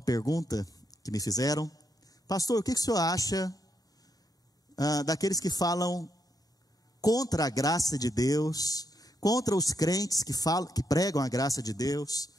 uma pergunta que me fizeram. Pastor, o que, que o senhor acha ah, daqueles que falam contra a graça de Deus, contra os crentes que, falam, que pregam a graça de Deus?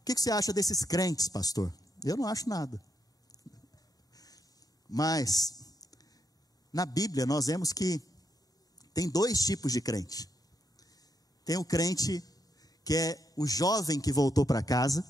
O que, que você acha desses crentes, pastor? Eu não acho nada. Mas, na Bíblia, nós vemos que tem dois tipos de crente. Tem o crente que é o jovem que voltou para casa,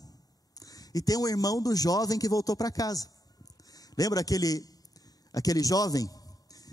e tem o irmão do jovem que voltou para casa. Lembra aquele, aquele jovem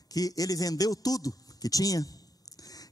que ele vendeu tudo que tinha,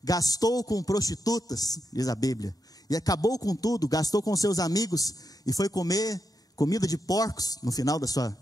gastou com prostitutas, diz a Bíblia, e acabou com tudo, gastou com seus amigos e foi comer comida de porcos no final da sua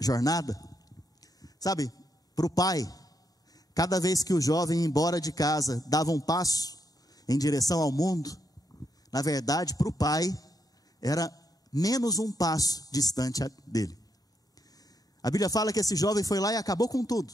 jornada? Sabe, para o pai, cada vez que o jovem ia embora de casa dava um passo em direção ao mundo, na verdade, para o pai, era menos um passo distante dele. A Bíblia fala que esse jovem foi lá e acabou com tudo.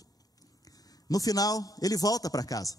No final, ele volta para casa.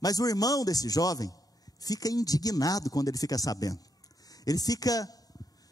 Mas o irmão desse jovem fica indignado quando ele fica sabendo. Ele fica,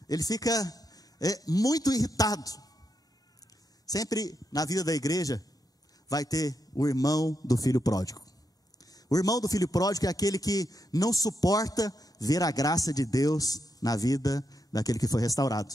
ele fica é, muito irritado. Sempre na vida da igreja vai ter o irmão do filho pródigo. O irmão do filho pródigo é aquele que não suporta ver a graça de Deus na vida daquele que foi restaurado.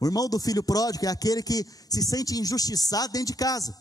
O irmão do filho pródigo é aquele que se sente injustiçado dentro de casa.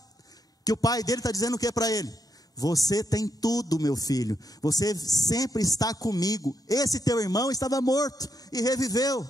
Que o pai dele está dizendo o que para ele? Você tem tudo, meu filho. Você sempre está comigo. Esse teu irmão estava morto e reviveu.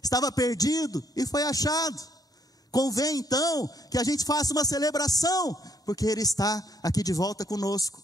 Estava perdido e foi achado. Convém então que a gente faça uma celebração, porque ele está aqui de volta conosco.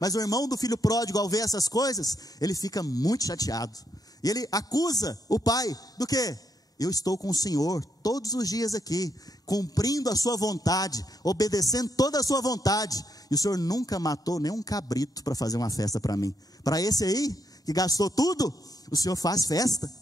Mas o irmão do filho pródigo, ao ver essas coisas, ele fica muito chateado. E ele acusa o pai do que? Eu estou com o Senhor todos os dias aqui, cumprindo a sua vontade, obedecendo toda a sua vontade. E o Senhor nunca matou nenhum cabrito para fazer uma festa para mim. Para esse aí, que gastou tudo, o Senhor faz festa.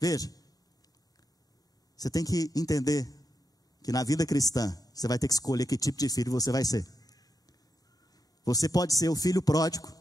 Veja, você tem que entender que na vida cristã, você vai ter que escolher que tipo de filho você vai ser. Você pode ser o filho pródigo,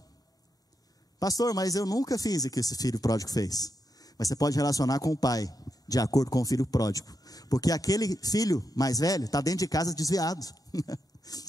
Pastor, mas eu nunca fiz o que esse filho pródigo fez. Mas você pode relacionar com o pai, de acordo com o filho pródigo. Porque aquele filho mais velho está dentro de casa desviado.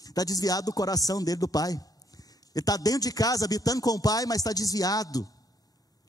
Está desviado do coração dele, do pai. Ele está dentro de casa, habitando com o pai, mas está desviado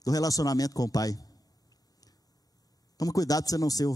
do relacionamento com o pai. Toma cuidado para você não ser o,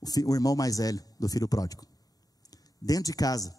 o, o irmão mais velho do filho pródigo. Dentro de casa,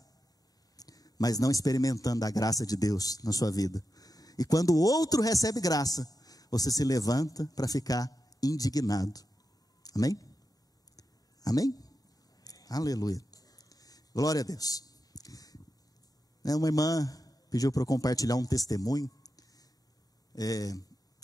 mas não experimentando a graça de Deus na sua vida e quando o outro recebe graça, você se levanta para ficar indignado. Amém? Amém? Aleluia. Glória a Deus. É, uma irmã pediu para eu compartilhar um testemunho. É,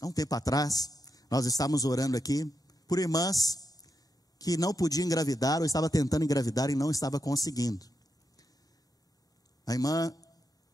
há um tempo atrás, nós estávamos orando aqui por irmãs que não podiam engravidar ou estava tentando engravidar e não estava conseguindo. A irmã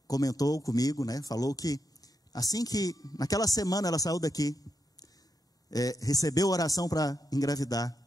comentou comigo, né? Falou que Assim que, naquela semana, ela saiu daqui, é, recebeu oração para engravidar.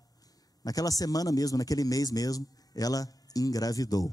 Naquela semana mesmo, naquele mês mesmo, ela engravidou.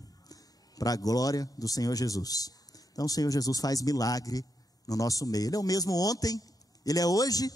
Para a glória do Senhor Jesus. Então, o Senhor Jesus faz milagre no nosso meio. Ele é o mesmo ontem, ele é hoje,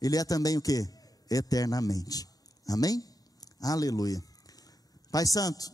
ele é também o que? Eternamente. Amém? Aleluia. Pai Santo,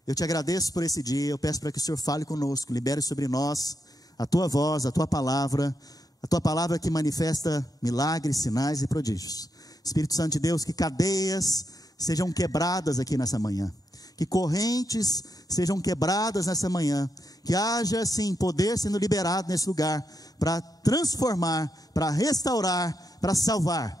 eu te agradeço por esse dia, eu peço para que o Senhor fale conosco, libere sobre nós a tua voz, a tua palavra, a tua palavra que manifesta milagres, sinais e prodígios. Espírito Santo de Deus, que cadeias sejam quebradas aqui nessa manhã, que correntes sejam quebradas nessa manhã, que haja assim poder sendo liberado nesse lugar para transformar, para restaurar, para salvar.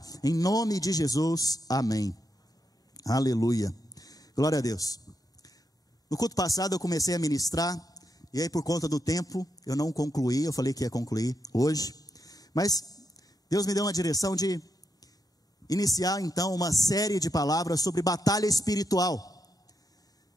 Em nome de Jesus, amém. Aleluia. Glória a Deus. No culto passado eu comecei a ministrar e aí, por conta do tempo, eu não concluí, eu falei que ia concluir hoje. Mas Deus me deu uma direção de iniciar então uma série de palavras sobre batalha espiritual.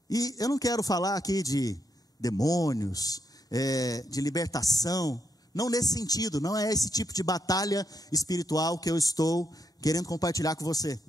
E eu não quero falar aqui de demônios, é, de libertação, não nesse sentido, não é esse tipo de batalha espiritual que eu estou querendo compartilhar com você.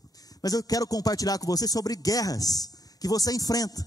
Mas eu quero compartilhar com você sobre guerras que você enfrenta.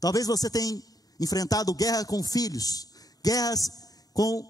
Talvez você tenha enfrentado guerra com filhos, guerras com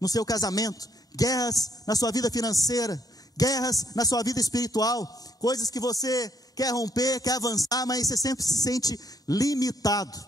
no seu casamento, guerras na sua vida financeira, guerras na sua vida espiritual, coisas que você quer romper, quer avançar, mas você sempre se sente limitado.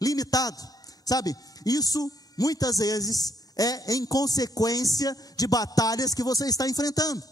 Limitado, sabe? Isso muitas vezes é em consequência de batalhas que você está enfrentando.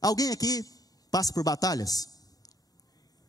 Alguém aqui passa por batalhas?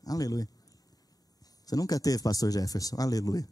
Aleluia. Você nunca teve, pastor Jefferson. Aleluia.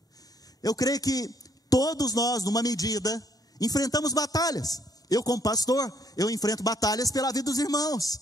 Eu creio que todos nós, numa medida, enfrentamos batalhas. Eu, como pastor, eu enfrento batalhas pela vida dos irmãos.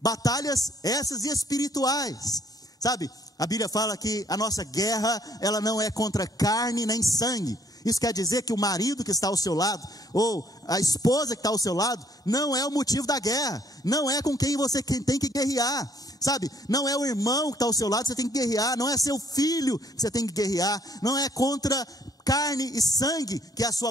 Batalhas essas espirituais. Sabe? A Bíblia fala que a nossa guerra, ela não é contra carne nem sangue. Isso quer dizer que o marido que está ao seu lado, ou a esposa que está ao seu lado, não é o motivo da guerra, não é com quem você tem que guerrear, sabe? Não é o irmão que está ao seu lado que você tem que guerrear, não é seu filho que você tem que guerrear, não é contra carne e sangue que é a sua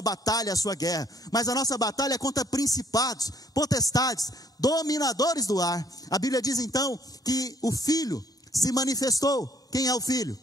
batalha, a sua guerra, mas a nossa batalha é contra principados, potestades, dominadores do ar. A Bíblia diz então que o filho se manifestou. Quem é o filho?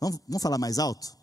Vamos, vamos falar mais alto?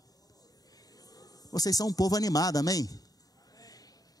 Vocês são um povo animado, amém?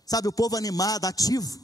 Sabe, o povo animado, ativo,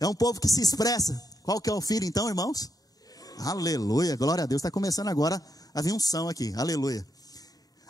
é um povo que se expressa. Qual que é o filho então, irmãos? Aleluia, glória a Deus. Está começando agora a vir unção aqui, aleluia.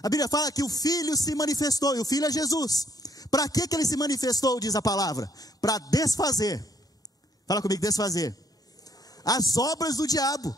A Bíblia fala que o Filho se manifestou, e o Filho é Jesus. Para que, que ele se manifestou, diz a palavra? Para desfazer. Fala comigo, desfazer. As obras do diabo.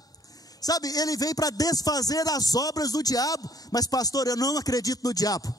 Sabe, ele veio para desfazer as obras do diabo. Mas, pastor, eu não acredito no diabo.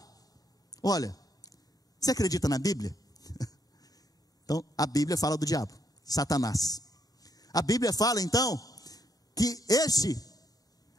Olha, você acredita na Bíblia? Então, a Bíblia fala do diabo, Satanás. A Bíblia fala então que este,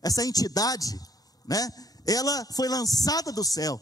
essa entidade, né, ela foi lançada do céu,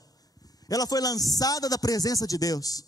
ela foi lançada da presença de Deus,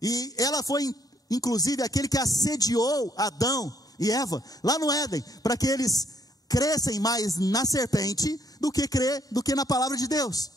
e ela foi, inclusive, aquele que assediou Adão e Eva lá no Éden, para que eles crescem mais na serpente do que crer, do que na palavra de Deus.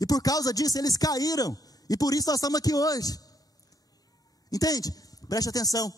E por causa disso eles caíram, e por isso nós estamos aqui hoje. Entende? Preste atenção.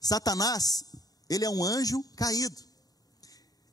Satanás, ele é um anjo caído.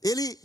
Ele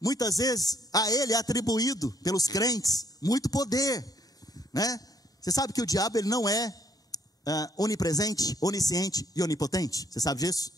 muitas vezes a ele é atribuído pelos crentes muito poder, né? Você sabe que o diabo ele não é uh, onipresente, onisciente e onipotente. Você sabe disso?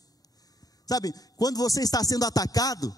Sabe? Quando você está sendo atacado,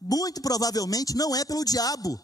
muito provavelmente não é pelo diabo,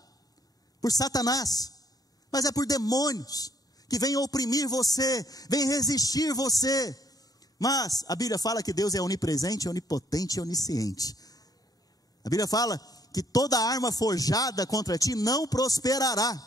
por Satanás, mas é por demônios que vêm oprimir você, vêm resistir você. Mas a Bíblia fala que Deus é onipresente, onipotente e onisciente. A Bíblia fala que toda arma forjada contra ti não prosperará.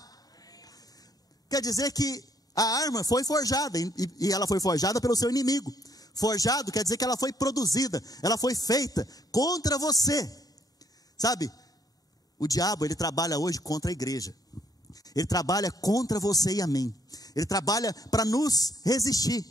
Quer dizer que a arma foi forjada, e, ela foi forjada pelo seu inimigo. Forjado quer dizer que ela foi produzida, ela foi feita contra você. Sabe, o diabo, ele trabalha hoje contra a igreja. Ele trabalha contra você e a mim. Ele trabalha para nos resistir.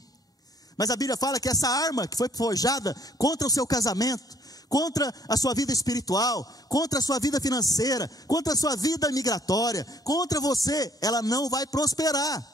Mas a Bíblia fala que essa arma que foi forjada contra o seu casamento, contra a sua vida espiritual, contra a sua vida financeira, contra a sua vida migratória, contra você, ela não vai prosperar.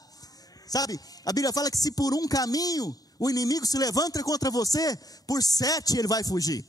Sabe? A Bíblia fala que se por um caminho o inimigo se levanta contra você, por sete ele vai fugir.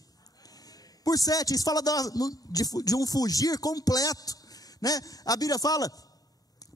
Por sete, isso fala de, um fugir completo. Né? A Bíblia fala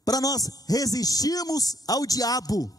para nós resistirmos ao diabo,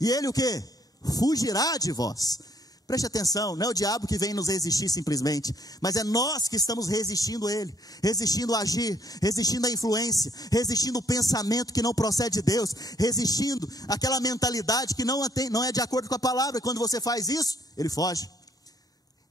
e ele o que? Fugirá de vós. Preste atenção, não é o diabo que vem nos resistir simplesmente, mas é nós que estamos resistindo a ele, resistindo a agir, resistindo à influência, resistindo o pensamento que não procede de Deus, resistindo aquela mentalidade que não, não é de acordo com a palavra. Quando você faz isso, ele foge.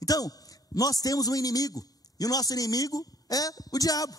Então, nós temos um inimigo, e o nosso inimigo é o diabo.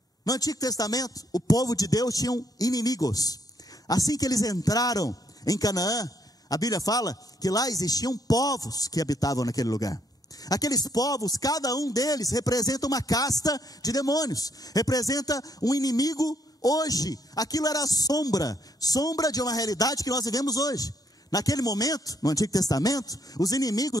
No Antigo Testamento, o povo de Deus tinha inimigos. Assim que eles entraram em Canaã, a Bíblia fala que lá existiam povos que habitavam naquele lugar. Aqueles povos, cada um deles representa uma casta de demônios, representa um inimigo hoje. Aquilo era sombra, sombra de uma realidade que nós vivemos hoje. Naquele momento, no Antigo Testamento, os inimigos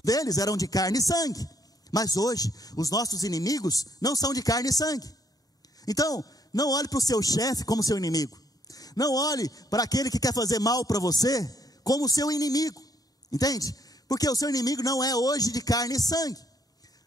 deles eram de carne e sangue. Mas hoje, os nossos inimigos não são de carne e sangue. Então, não olhe para o seu chefe como seu inimigo. Não olhe para aquele que quer fazer mal para você como seu inimigo, entende? Porque o seu inimigo não é hoje de carne e sangue.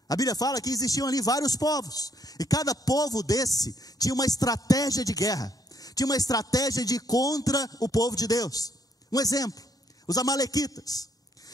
A Bíblia fala que existiam ali vários povos, e cada povo desse tinha uma estratégia de guerra, tinha uma estratégia de contra o povo de Deus. Um exemplo: os Amalequitas.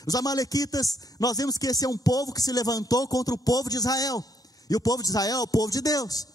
Os Amalequitas, nós vemos que esse é um povo que se levantou contra o povo de Israel. E o povo de Israel é o povo de Deus.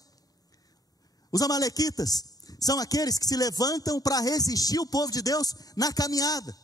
Os Amalequitas são aqueles que se levantam para resistir o povo de Deus na caminhada.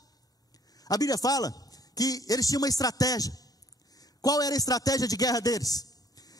A Bíblia fala que eles tinham uma estratégia. Qual era a estratégia de guerra deles?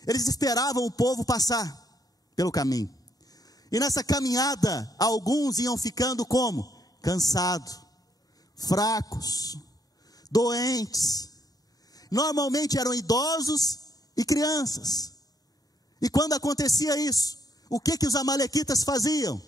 Eles esperavam o povo passar pelo caminho. E nessa caminhada, alguns iam ficando como? Cansados, fracos, doentes. Normalmente eram idosos e crianças. E quando acontecia isso, o que que os amalequitas faziam?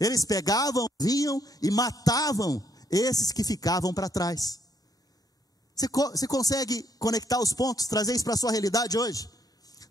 Eles pegavam, vinham e matavam esses que ficavam para trás. Você, você consegue conectar os pontos, trazer isso para a sua realidade hoje?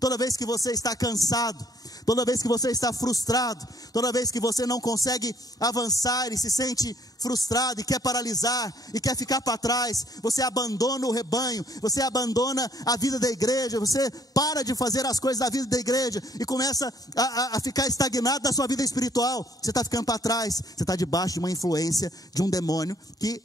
Toda vez que você está cansado, toda vez que você está frustrado, toda vez que você não consegue avançar e se sente frustrado e quer paralisar e quer ficar para trás, você abandona o rebanho, você abandona a vida da igreja, você para de fazer as coisas da vida da igreja e começa a, a, ficar estagnado da sua vida espiritual. Você está ficando para trás, você está debaixo de uma influência de um demônio que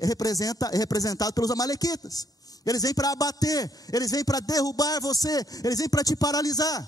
representa, é representado pelos amalequitas. Eles vêm para abater, eles vêm para derrubar você, eles vêm para te paralisar.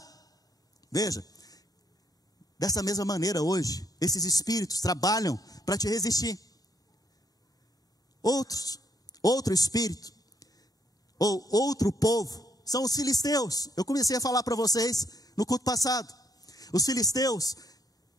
Veja, dessa mesma maneira hoje, esses espíritos trabalham para te resistir. Outros, outro espírito, ou outro povo, são os filisteus. Eu comecei a falar para vocês no culto passado. Os filisteus,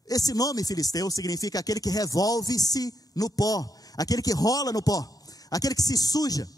esse nome filisteu significa aquele que revolve-se no pó, aquele que rola no pó, aquele que se suja.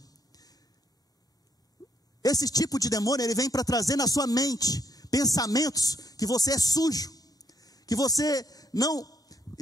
Esse tipo de demônio, ele vem para trazer na sua mente pensamentos que você é sujo, que você não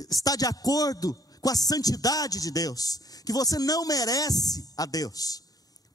está de acordo com a santidade de Deus, que você não merece a Deus.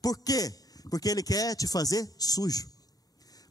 Por quê? Porque ele quer te fazer sujo.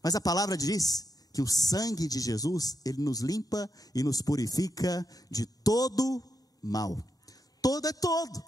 Mas a palavra diz que o sangue de Jesus, ele nos limpa e nos purifica de todo mal. Todo é todo.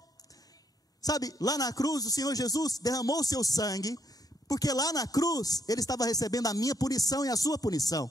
Sabe, lá na cruz o Senhor Jesus derramou o seu sangue porque lá na cruz, ele estava recebendo a minha punição e a sua punição.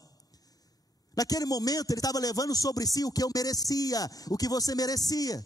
Naquele momento, ele estava levando sobre si o que eu merecia, o que você merecia.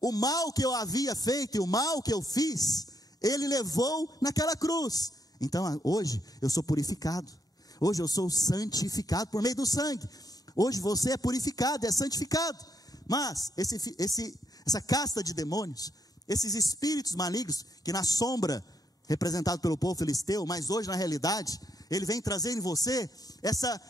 O mal que eu havia feito e o mal que eu fiz, ele levou naquela cruz. Então, hoje, eu sou purificado. Hoje, eu sou santificado por meio do sangue. Hoje, você é purificado, é santificado. Mas, esse, esse, essa casta de demônios, esses espíritos malignos que na sombra representado pelo povo filisteu, mas hoje na realidade, ele vem trazer em você essa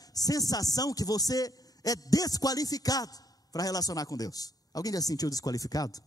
sensação que você é desqualificado para relacionar com Deus. Alguém já se sentiu desqualificado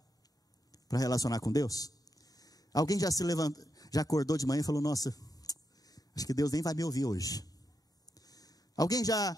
para relacionar com Deus? Alguém já se levantou, já acordou de manhã e falou: Nossa, acho que Deus nem vai me ouvir hoje. Alguém já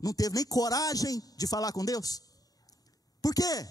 não teve nem coragem de falar com Deus? Por quê?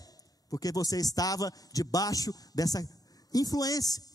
Porque você estava debaixo dessa influência.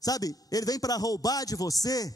Sabe, ele vem para roubar de você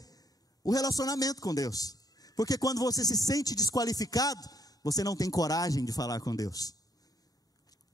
o relacionamento com Deus. Porque quando você se sente desqualificado, você não tem coragem de falar com Deus.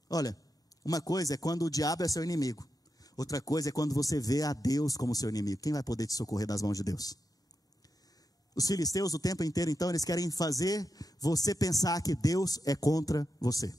Olha, uma coisa é quando o diabo é seu inimigo. Outra coisa é quando você vê a Deus como seu inimigo. Quem vai poder te socorrer das mãos de Deus? Os filisteus, o tempo inteiro, então, eles querem fazer você pensar que Deus é contra você.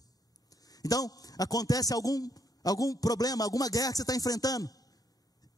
Então, acontece algum, algum problema, alguma guerra que você está enfrentando.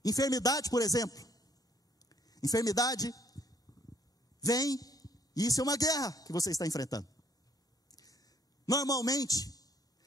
Enfermidade, por exemplo. Enfermidade vem e isso é uma guerra que você está enfrentando. Normalmente,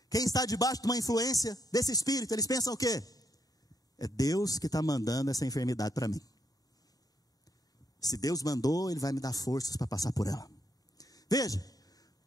quem está debaixo de uma influência desse espírito, eles pensam o quê? É Deus que está mandando essa enfermidade para mim. Se Deus mandou, Ele vai me dar forças para passar por ela. Veja,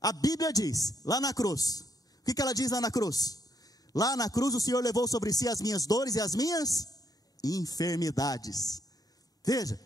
a Bíblia diz, lá na cruz, o que, que ela diz lá na cruz? Lá na cruz o Senhor levou sobre si as minhas dores e as minhas enfermidades. Veja,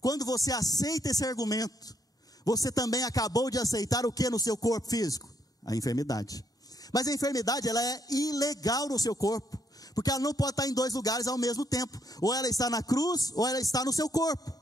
quando você aceita esse argumento, você também acabou de aceitar o que no seu corpo físico? A enfermidade. Mas a enfermidade ela é ilegal no seu corpo, porque ela não pode estar em dois lugares ao mesmo tempo. Ou ela está na cruz, ou ela está no seu corpo.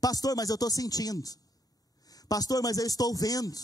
Pastor, mas eu estou sentindo. Pastor, mas eu estou vendo.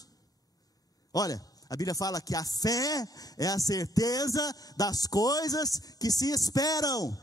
Olha, a Bíblia fala que a fé é a certeza das coisas que se esperam.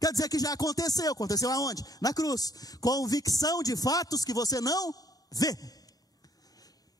Quer dizer que já aconteceu. Aconteceu aonde? Na cruz. Convicção de fatos que você não vê.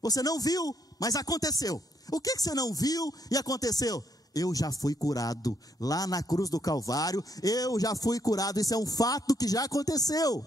Você não viu, mas aconteceu. O que, que você não viu e aconteceu? Eu já fui curado lá na cruz do Calvário, eu já fui curado, isso é um fato que já aconteceu.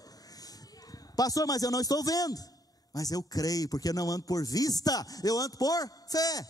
Pastor, mas eu não estou vendo. Mas eu creio, porque eu não ando por vista, eu ando por fé.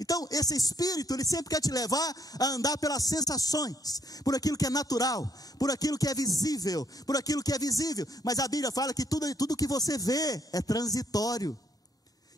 Então, esse espírito, ele sempre quer te levar a andar pelas sensações, por aquilo que é natural, por aquilo que é visível, por aquilo que é visível. Mas a Bíblia fala que tudo, tudo que você vê é transitório,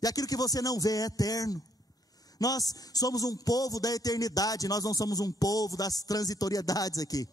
e aquilo que você não vê é eterno. Nós somos um povo da eternidade, nós não somos um povo das transitoriedades aqui.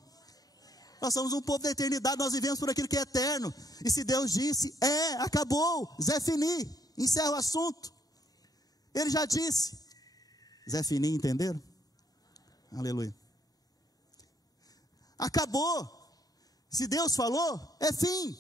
Nós somos um povo da eternidade, nós vivemos por aquilo que é eterno. E se Deus disse, é, acabou, Zé Fini, encerra o assunto. Ele já disse, Zé Fininho, entenderam? Aleluia. Acabou. Se Deus falou, é fim.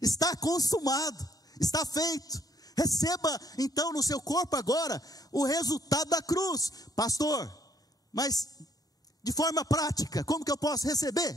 Está consumado. Está feito. Receba então no seu corpo agora o resultado da cruz. Pastor, mas de forma prática, como que eu posso receber?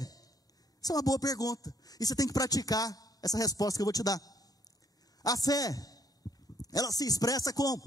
Isso é uma boa pergunta. E você tem que praticar essa resposta que eu vou te dar. A fé, ela se expressa como?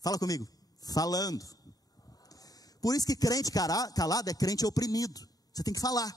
Fala comigo falando. Por isso que crente calado é crente oprimido. Você tem que falar.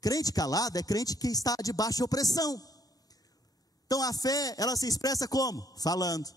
Crente calado é crente que está debaixo de opressão. Então a fé, ela se expressa como? Falando.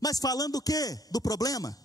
Mas falando o quê? Do problema?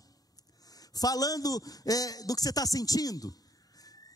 Falando é, do que você está sentindo?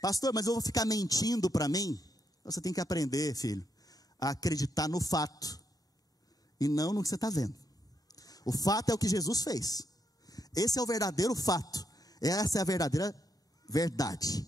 Pastor, mas eu vou ficar mentindo para mim? Você tem que aprender, filho, a acreditar no fato e não no que você está vendo. O fato é o que Jesus fez. Esse é o verdadeiro fato. Essa é a verdadeira verdade.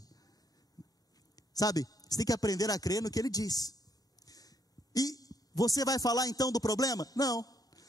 Sabe? Você tem que aprender a crer no que ele diz. E você vai falar então do problema? Não.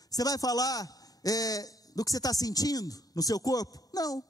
Você vai falar é, do que você está sentindo no seu corpo? Não.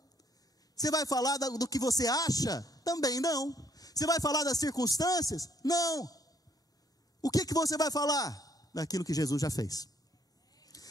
Você vai falar do que você acha? Também não. Você vai falar das circunstâncias? Não. O que, que você vai falar? Daquilo que Jesus já fez.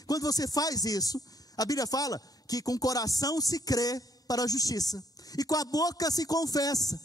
Quando você faz isso, a Bíblia fala que com o coração se crê para a justiça e com a boca se confessa.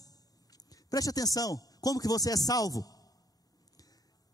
Preste atenção, como que você é salvo?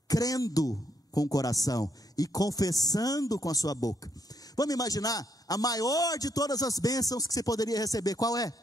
Crendo com o coração e confessando com a sua boca. Vamos imaginar a maior de todas as bênçãos que você poderia receber, qual é?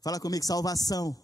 Fala comigo, salvação.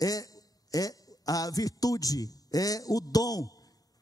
É, é a virtude, é o dom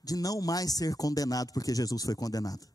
de não mais ser condenado, porque Jesus foi condenado.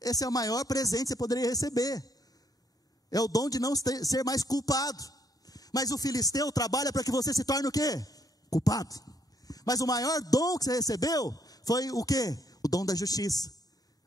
Esse é o maior presente que você poderia receber. É o dom de não ser mais culpado. Mas o filisteu trabalha para que você se torne o quê? Culpado. Mas o maior dom que você recebeu foi o quê? O dom da justiça.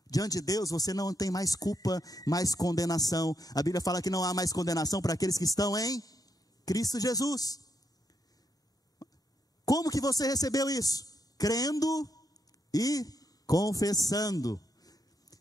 Diante de Deus você não tem mais culpa, mais condenação. A Bíblia fala que não há mais condenação para aqueles que estão em Cristo Jesus. Como que você recebeu isso? Crendo e confessando.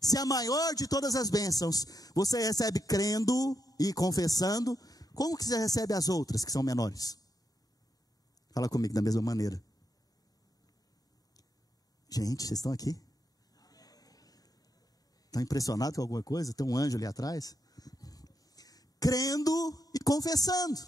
Se a maior de todas as bênçãos você recebe crendo e confessando, como que você recebe as outras que são menores? Fala comigo da mesma maneira. Gente, vocês estão aqui? Estão impressionados com alguma coisa? Tem um anjo ali atrás? Crendo e confessando.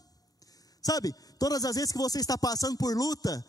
Sabe, todas as vezes que você está passando por luta,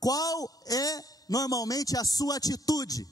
qual é normalmente a sua atitude?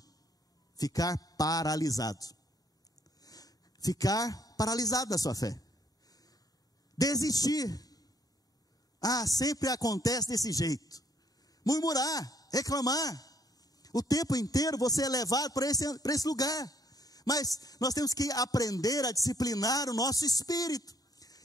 ficar paralisado. Ficar paralisado na sua fé. Desistir. Ah, sempre acontece desse jeito. Murmurar, reclamar. O tempo inteiro você é levado para esse, esse lugar. Mas nós temos que aprender a disciplinar o nosso espírito.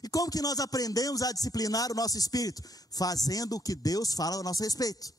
E como que nós aprendemos a disciplinar o nosso espírito? Fazendo o que Deus fala a nosso respeito.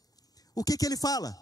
O que, que ele fala?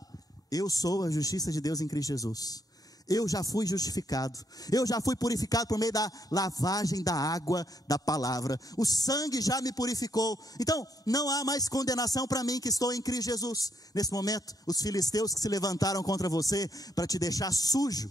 Eu sou a justiça de Deus em Cristo Jesus. Eu já fui justificado, eu já fui purificado por meio da lavagem da água da palavra, o sangue já me purificou. Então, não há mais condenação para mim que estou em Cristo Jesus. Nesse momento, os filisteus que se levantaram contra você para te deixar sujo,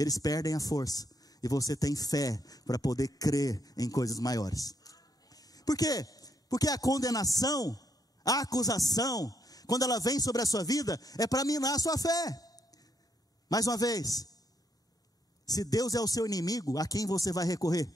eles perdem a força, e você tem fé para poder crer em coisas maiores. Por quê? Porque a condenação, a acusação, quando ela vem sobre a sua vida, é para minar a sua fé. Mais uma vez, se Deus é o seu inimigo, a quem você vai recorrer?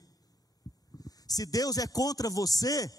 Se Deus é contra você,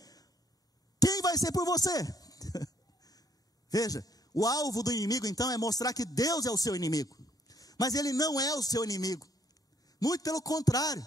quem vai ser por você? Veja, o alvo do inimigo então é mostrar que Deus é o seu inimigo, mas ele não é o seu inimigo. Muito pelo contrário.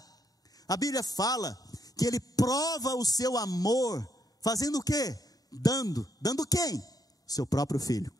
A Bíblia fala que ele prova o seu amor, fazendo o quê? Dando. Dando quem? Seu próprio filho,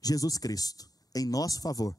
Jesus Cristo, em nosso favor.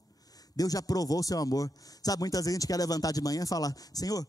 Deus já provou o seu amor. Sabe, muitas vezes a gente quer levantar de manhã e falar: Senhor,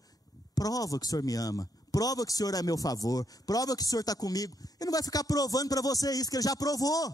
prova que o Senhor me ama, prova que o Senhor é meu favor, prova que o Senhor está comigo. Ele não vai ficar provando para você isso, que ele já provou.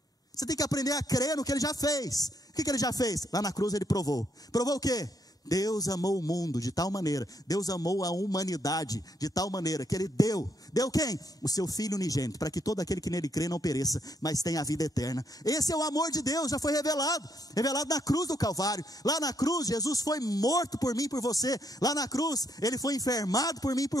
Você tem que aprender a crer no que ele já fez. O que, que ele já fez? Lá na cruz ele provou. Provou o quê? Deus amou o mundo de tal maneira, Deus amou a humanidade de tal maneira que Ele deu, deu quem? O seu Filho unigênito, para que todo aquele que nele crê não pereça, mas tenha a vida eterna. Esse é o amor de Deus, já foi revelado, revelado na cruz do Calvário. Lá na cruz, Jesus foi morto por mim, por você. Lá na cruz, Ele foi enfermado por mim, por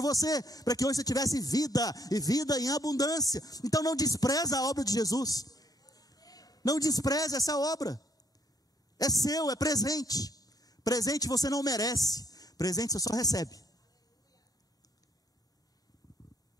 você, para que hoje você tivesse vida e vida em abundância. Então não despreza a obra de Jesus, não despreze essa obra, é seu, é presente. Presente você não merece, presente você só recebe.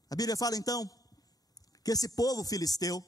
A Bíblia fala então que esse povo filisteu,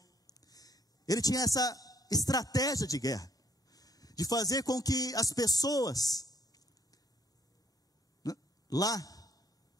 ele tinha essa estratégia de guerra, de fazer com que as pessoas lá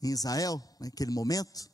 em Israel, naquele momento,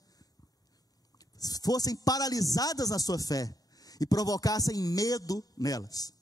fossem paralisadas na sua fé e provocassem medo nelas.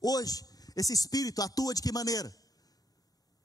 Hoje, esse espírito atua de que maneira?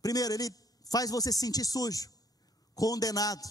Primeiro, ele faz você se sentir sujo, condenado.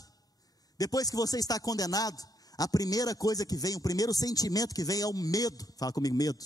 Depois que você está condenado, a primeira coisa que vem, o primeiro sentimento que vem é o medo. Fala comigo, medo.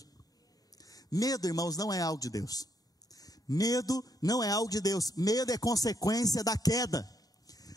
Medo, irmãos, não é algo de Deus. Medo não é algo de Deus. Medo é consequência da queda.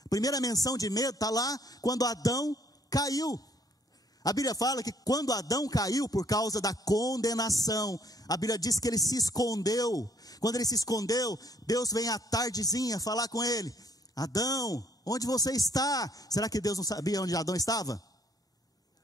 A primeira menção de medo está lá quando Adão caiu. A Bíblia fala que quando Adão caiu por causa da condenação, a Bíblia diz que ele se escondeu quando ele se escondeu, Deus vem à tardezinha falar com ele: Adão, onde você está? Será que Deus não sabia onde Adão estava?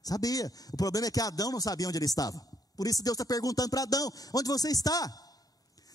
Sabia. O problema é que Adão não sabia onde ele estava. Por isso Deus está perguntando para Adão: onde você está?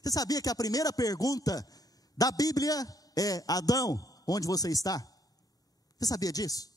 Você sabia que a primeira pergunta da Bíblia é: Adão, onde você está? Você sabia disso?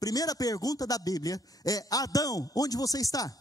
Primeira pergunta da Bíblia é: Adão, onde você está?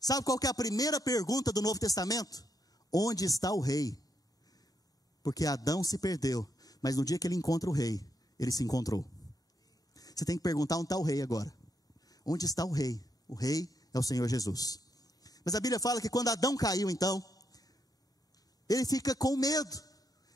Sabe qual é a primeira pergunta do Novo Testamento? Onde está o rei? Porque Adão se perdeu, mas no dia que ele encontra o rei, ele se encontrou. Você tem que perguntar onde está o rei agora. Onde está o rei? O rei é o Senhor Jesus. Mas a Bíblia fala que quando Adão caiu, então, ele fica com medo.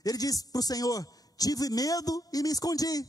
Ele diz para o Senhor: Tive medo e me escondi.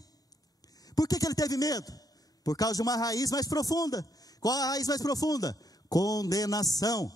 Por que, que ele teve medo? Por causa de uma raiz mais profunda. Qual a raiz mais profunda? Condenação.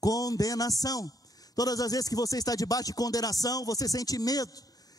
Condenação. Todas as vezes que você está debaixo de condenação, você sente medo.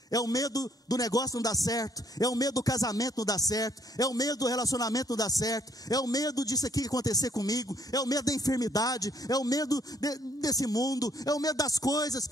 É o medo do negócio não dar certo, é o medo do casamento não dar certo, é o medo do relacionamento não dar certo, é o medo disso aqui acontecer comigo, é o medo da enfermidade, é o medo de, desse mundo, é o medo das coisas.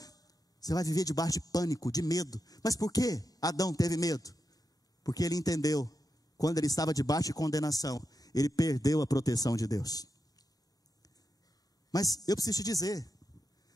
Você vai viver debaixo de pânico, de medo. Mas por que Adão teve medo? Porque ele entendeu, quando ele estava debaixo de condenação, ele perdeu a proteção de Deus. Mas eu preciso te dizer,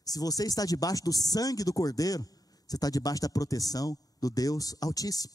se você está debaixo do sangue do Cordeiro, você está debaixo da proteção do Deus Altíssimo.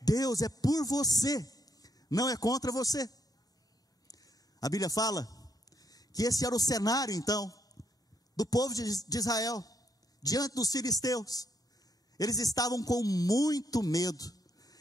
Deus é por você, não é contra você. A Bíblia fala que esse era o cenário, então, do povo de Israel, diante dos filisteus. Eles estavam com muito medo.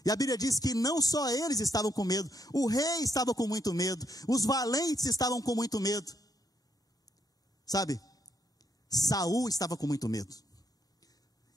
E a Bíblia diz que não só eles estavam com medo, o rei estava com muito medo, os valentes estavam com muito medo. Sabe? Saul estava com muito medo.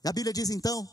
E a Bíblia diz então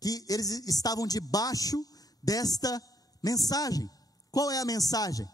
que eles estavam debaixo desta mensagem. Qual é a mensagem?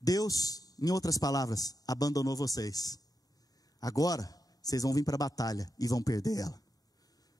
Deus, em outras palavras, abandonou vocês. Agora vocês vão vir para a batalha e vão perder ela.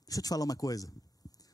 Deixa eu te falar uma coisa.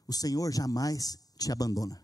O Senhor jamais te abandona.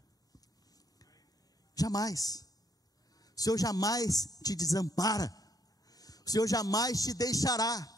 Jamais. O Senhor jamais te desampara o Senhor jamais te deixará.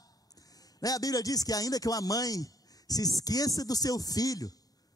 Né? A Bíblia diz que ainda que uma mãe se esqueça do seu filho,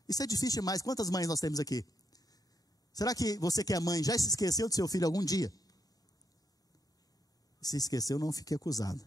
isso é difícil demais. Quantas mães nós temos aqui? Será que você que é mãe já se esqueceu do seu filho algum dia? Se esqueceu, não fique acusado.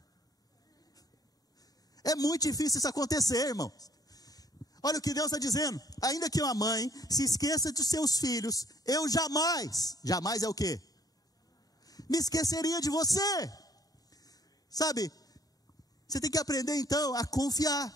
É muito difícil isso acontecer, irmãos. Olha o que Deus está dizendo. Ainda que uma mãe se esqueça de seus filhos, eu jamais, jamais é o quê? Me esqueceria de você. Sabe, Você tem que aprender então a confiar.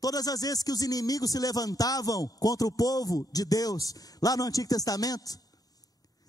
Todas as vezes que os inimigos se levantavam contra o povo de Deus, lá no Antigo Testamento,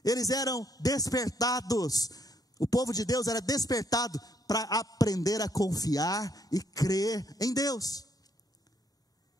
eles eram despertados. O povo de Deus era despertado para aprender a confiar e crer em Deus.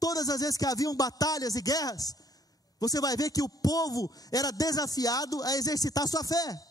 Todas as vezes que haviam batalhas e guerras, você vai ver que o povo era desafiado a exercitar sua fé.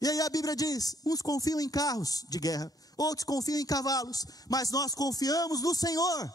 E aí a Bíblia diz: uns confiam em carros de guerra, outros confiam em cavalos, mas nós confiamos no Senhor.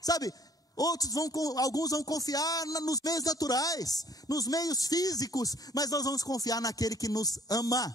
Sabe, outros vão, alguns vão confiar nos meios naturais, nos meios físicos, mas nós vamos confiar naquele que nos ama.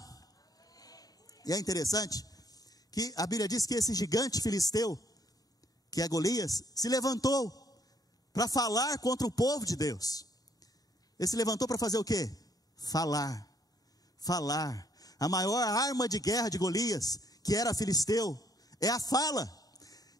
E é interessante que a Bíblia diz que esse gigante filisteu, que é Golias, se levantou para falar contra o povo de Deus. Ele se levantou para fazer o quê? Falar. Falar. A maior arma de guerra de Golias que era filisteu, é a fala.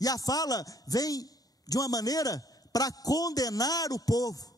E a fala vem de uma maneira para condenar o povo.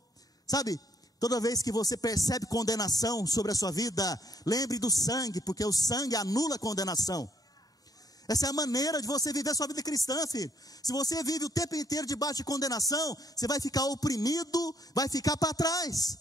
Sabe, toda vez que você percebe condenação sobre a sua vida, lembre do sangue, porque o sangue anula a condenação. Essa é a maneira de você viver a sua vida cristã, filho. Se você vive o tempo inteiro debaixo de condenação, você vai ficar oprimido, vai ficar para trás.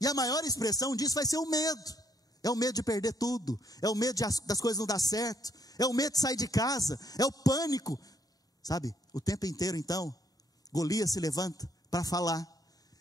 E a maior expressão disso vai ser o medo. É o medo de perder tudo, é o medo de, das coisas não dar certo, é o medo de sair de casa, é o pânico. Sabe, o tempo inteiro então, Golias se levanta para falar.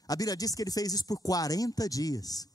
A Bíblia diz que ele fez isso por 40 dias.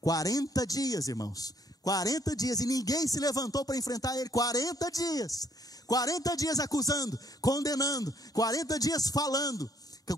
40 dias, irmãos. 40 dias e ninguém se levantou para enfrentar ele. 40 dias. 40 dias acusando, condenando, 40 dias falando,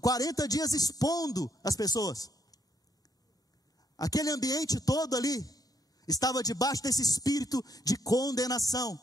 40 dias expondo as pessoas. Aquele ambiente todo ali estava debaixo desse espírito de condenação.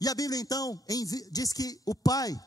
E a Bíblia então diz que o pai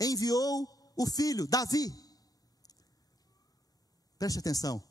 enviou o filho, Davi. Preste atenção.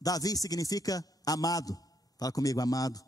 Davi significa amado. Fala comigo, amado.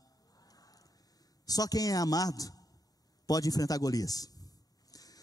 Só quem é amado pode enfrentar Golias.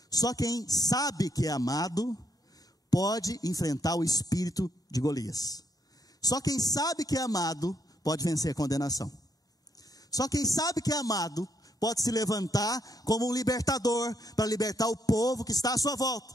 Só quem sabe que é amado pode enfrentar o espírito de Golias. Só quem sabe que é amado pode vencer a condenação. Só quem sabe que é amado pode se levantar como um libertador para libertar o povo que está à sua volta.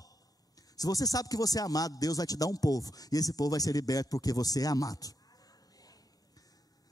Se você sabe que você é amado, Deus vai te dar um povo, e esse povo vai ser liberto porque você é amado.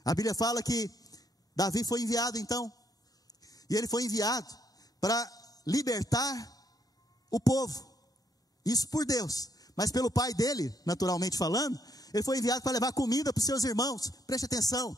A Bíblia fala que Davi foi enviado então, e ele foi enviado para libertar o povo, isso por Deus, mas pelo pai dele, naturalmente falando, ele foi enviado para levar comida para os seus irmãos. Preste atenção.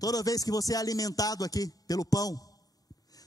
Toda vez que você é alimentado aqui pelo pão,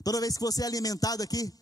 toda vez que você é alimentado aqui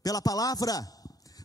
pela palavra,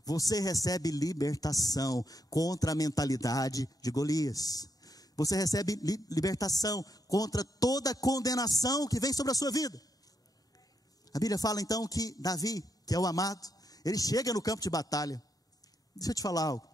você recebe libertação contra a mentalidade de Golias. Você recebe li libertação contra toda condenação que vem sobre a sua vida. A Bíblia fala então que Davi, que é o amado, ele chega no campo de batalha. Deixa eu te falar algo.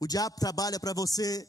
O diabo trabalha para você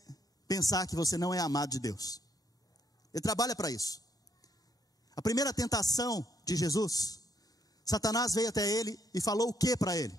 pensar que você não é amado de Deus. Ele trabalha para isso. A primeira tentação de Jesus, Satanás veio até ele e falou o que para ele?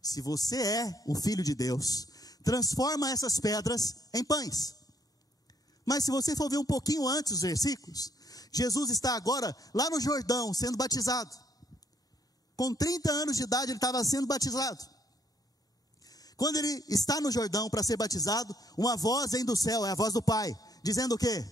Se você é o filho de Deus, transforma essas pedras em pães. Mas se você for ver um pouquinho antes os versículos, Jesus está agora lá no Jordão sendo batizado. Com 30 anos de idade ele estava sendo batizado. Quando ele está no Jordão para ser batizado, uma voz vem do céu, é a voz do Pai, dizendo o quê?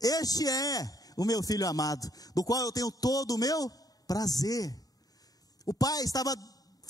Este é o meu filho amado, do qual eu tenho todo o meu prazer. O Pai estava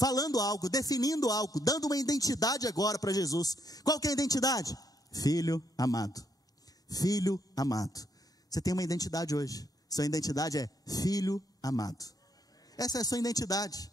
falando algo, definindo algo, dando uma identidade agora para Jesus. Qual que é a identidade? Filho amado. Filho amado. Você tem uma identidade hoje. Sua identidade é filho amado. Essa é a sua identidade.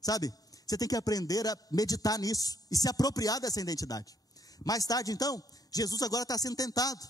Sabe? Você tem que aprender a meditar nisso e se apropriar dessa identidade. Mais tarde, então, Jesus agora está sendo tentado.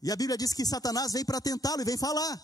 E a Bíblia diz que Satanás vem para tentá-lo e vem falar.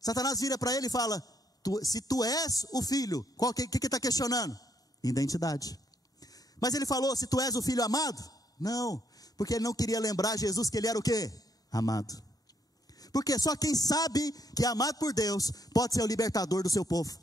Satanás vira para ele e fala: tu, Se tu és o filho, o que está questionando? Identidade. Mas ele falou: Se tu és o filho amado? Não, porque ele não queria lembrar Jesus que ele era o quê? Amado. Porque só quem sabe que é amado por Deus pode ser o libertador do seu povo.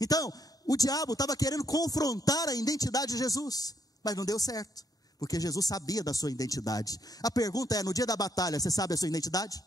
Então, o diabo estava querendo confrontar a identidade de Jesus, mas não deu certo, porque Jesus sabia da sua identidade. A pergunta é: no dia da batalha, você sabe a sua identidade?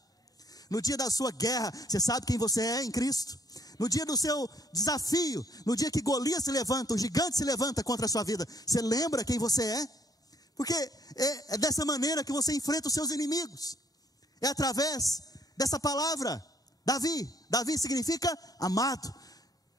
No dia da sua guerra, você sabe quem você é em Cristo. No dia do seu desafio, no dia que Golias se levanta, o gigante se levanta contra a sua vida, você lembra quem você é? Porque é, é dessa maneira que você enfrenta os seus inimigos. É através dessa palavra. Davi, Davi significa amado.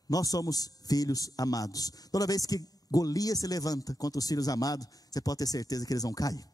Nós somos filhos amados. Toda vez que Golias se levanta contra os filhos amados, você pode ter certeza que eles vão cair.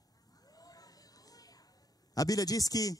A Bíblia diz que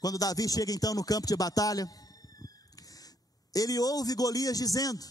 quando Davi chega então no campo de batalha, ele ouve Golias dizendo: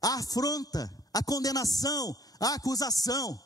a afronta, a condenação, a acusação.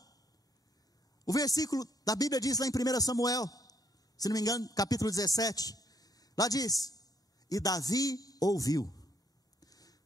O versículo da Bíblia diz lá em 1 Samuel, se não me engano, capítulo 17, lá diz: E Davi ouviu.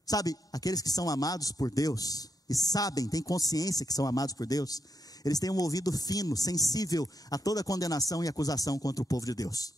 Sabe, aqueles que são amados por Deus e sabem, têm consciência que são amados por Deus, eles têm um ouvido fino, sensível a toda condenação e acusação contra o povo de Deus.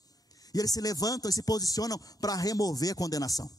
E eles se levantam e se posicionam para remover a condenação.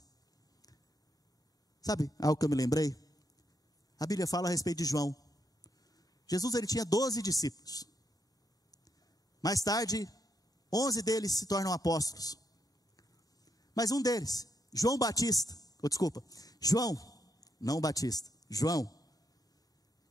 Sabe algo que eu me lembrei? A Bíblia fala a respeito de João. Jesus ele tinha 12 discípulos. Mais tarde, 11 deles se tornam apóstolos. Mas um deles, João Batista, ou desculpa, João, não Batista, João.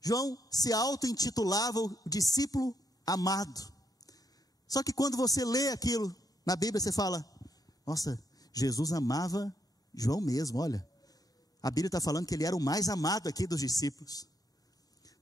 João se auto-intitulava o discípulo amado. Só que quando você lê aquilo na Bíblia, você fala: Nossa, Jesus amava João mesmo, olha. A Bíblia está falando que ele era o mais amado aqui dos discípulos.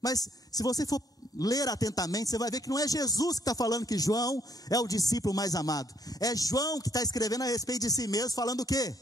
Mas se você for ler atentamente, você vai ver que não é Jesus que está falando que João é o discípulo mais amado. É João que está escrevendo a respeito de si mesmo, falando o quê?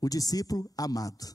O discípulo amado.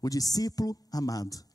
O discípulo amado.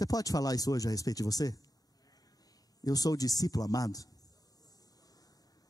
Você pode falar isso hoje a respeito de você? Eu sou o discípulo amado.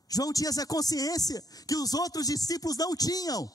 João tinha essa consciência que os outros discípulos não tinham.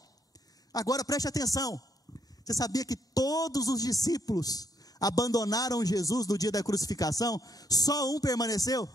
Agora preste atenção. Você sabia que todos os discípulos abandonaram Jesus no dia da crucificação? Só um permaneceu?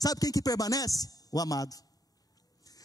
Sabe quem que permanece? O amado.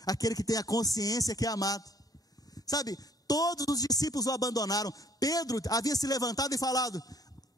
Aquele que tem a consciência que é amado. Sabe, todos os discípulos o abandonaram. Pedro havia se levantado e falado: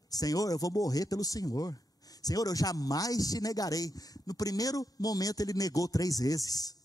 Senhor, eu vou morrer pelo Senhor. Senhor, eu jamais te negarei. No primeiro momento ele negou três vezes.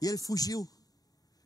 E ele fugiu,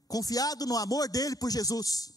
confiado no amor dele por Jesus.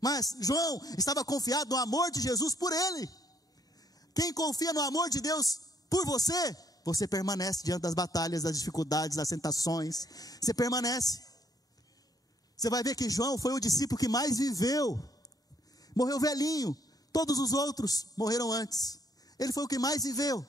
Mas João estava confiado no amor de Jesus por ele. Quem confia no amor de Deus por você, você permanece diante das batalhas, das dificuldades, das tentações. Você permanece. Você vai ver que João foi o discípulo que mais viveu. Morreu velhinho. Todos os outros morreram antes. Ele foi o que mais viveu.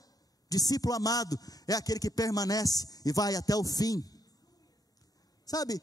Discípulo amado é aquele que permanece e vai até o fim. Sabe,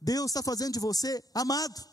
Deus está fazendo de você amado.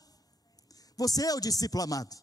Você é o discípulo amado.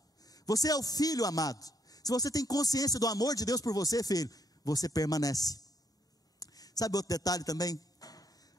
Você é o filho amado. Se você tem consciência do amor de Deus por você, filho, você permanece. Sabe outro detalhe também?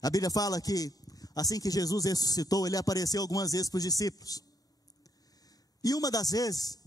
A Bíblia fala que assim que Jesus ressuscitou, ele apareceu algumas vezes para os discípulos. E uma das vezes,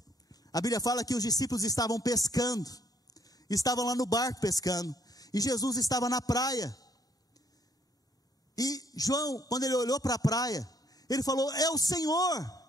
a Bíblia fala que os discípulos estavam pescando, estavam lá no barco pescando, e Jesus estava na praia. E João, quando ele olhou para a praia, ele falou: É o Senhor.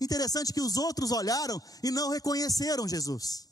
Interessante que os outros olharam e não reconheceram Jesus.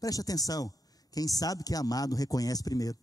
Preste atenção. Quem sabe que é amado reconhece primeiro.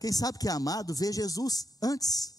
Quem sabe que é amado vê Jesus antes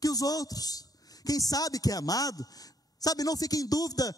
que os outros. Quem sabe que é amado, sabe, não fica em dúvida: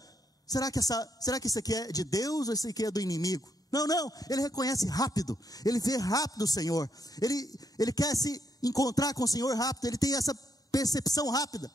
será que, essa, será que isso aqui é de Deus ou isso aqui é do inimigo? Não, não, ele reconhece rápido, ele vê rápido o Senhor, ele, ele quer se encontrar com o Senhor rápido, ele tem essa percepção rápida,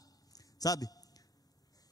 sabe?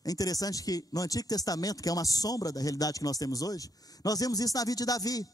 É interessante que no Antigo Testamento, que é uma sombra da realidade que nós temos hoje, nós vemos isso na vida de Davi.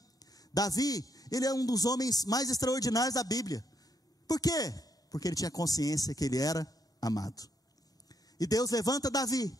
Davi, ele é um dos homens mais extraordinários da Bíblia. Por quê? Porque ele tinha consciência que ele era amado. E Deus levanta Davi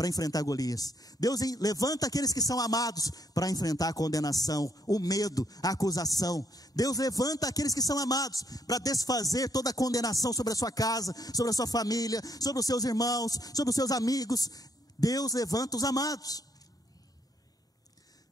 para enfrentar Golias. Deus levanta aqueles que são amados para enfrentar a condenação, o medo, a acusação. Deus levanta aqueles que são amados para desfazer toda a condenação sobre a sua casa, sobre a sua família, sobre os seus irmãos, sobre os seus amigos. Deus levanta os amados.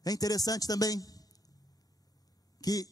É interessante também que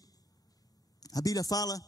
a Bíblia fala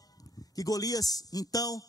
que Golias, então,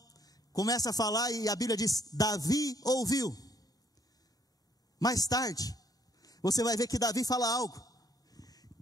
começa a falar e a Bíblia diz: Davi ouviu. Mais tarde, você vai ver que Davi fala algo.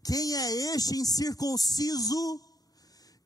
Quem é este incircunciso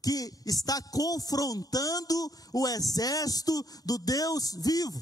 que está confrontando o exército do Deus vivo,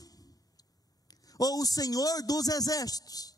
ou o Senhor dos exércitos.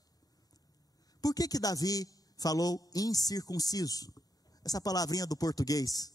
Por que que Davi falou incircunciso? Essa palavrinha do português,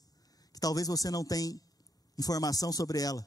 que talvez você não tenha informação sobre ela.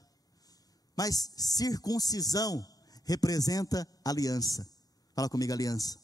Mas circuncisão representa aliança. Fala comigo, aliança.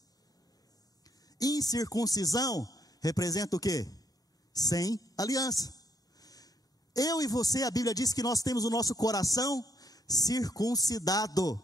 Incircuncisão representa o quê? Sem aliança. Eu e você, a Bíblia diz que nós temos o nosso coração circuncidado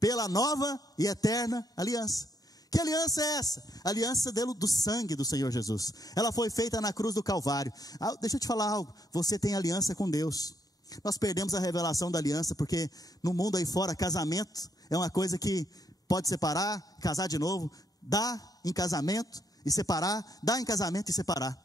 pela nova e eterna aliança. Que aliança é essa? A aliança do, do sangue do Senhor Jesus. Ela foi feita na cruz do Calvário. Ah, deixa eu te falar algo. Você tem aliança com Deus. Nós perdemos a revelação da aliança, porque no mundo aí fora, casamento é uma coisa que pode separar, casar de novo, dar em casamento e separar, dar em casamento e separar.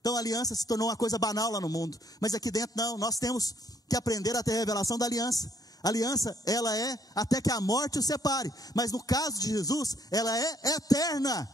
Então a aliança se tornou uma coisa banal lá no mundo, mas aqui dentro não, nós temos que aprender a ter a revelação da aliança. A aliança, ela é até que a morte o separe, mas no caso de Jesus, ela é eterna.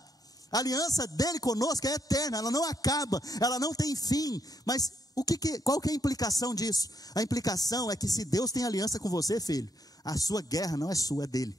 A aliança dele conosco é eterna, ela não acaba, ela não tem fim, mas o que, que qual que é a implicação disso? A implicação é que se Deus tem aliança com você, filho, a sua guerra não é sua, é dele.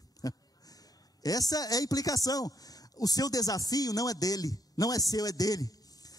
Essa é a implicação. O seu desafio não é dele, não é seu, é dele.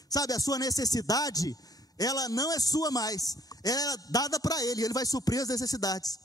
Sabe, a sua necessidade, ela não é sua mais, é dada para ele, ele vai suprir as necessidades.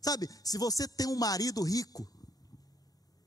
Sabe, se você tem um marido rico,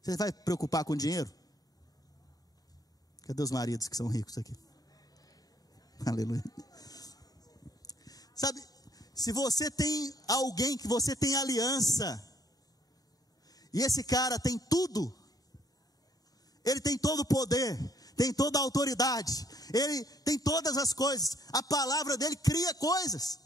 você vai preocupar com dinheiro? Cadê os maridos que são ricos aqui? Aleluia. Sabe, se você tem alguém que você tem aliança, e esse cara tem tudo, ele tem todo o poder, tem toda a autoridade, ele tem todas as coisas, a palavra dele cria coisas,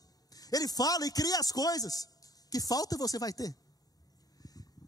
ele fala e cria as coisas, que falta você vai ter.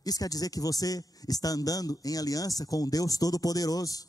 Isso quer dizer que você está andando em aliança com Deus Todo-Poderoso.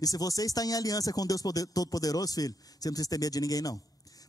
E se você está em aliança com Deus Todo-Poderoso, filho, você não precisa ter medo de ninguém, não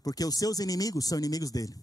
porque os seus inimigos são inimigos dele.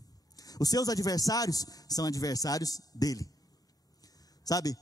Os seus adversários são adversários dele. Sabe?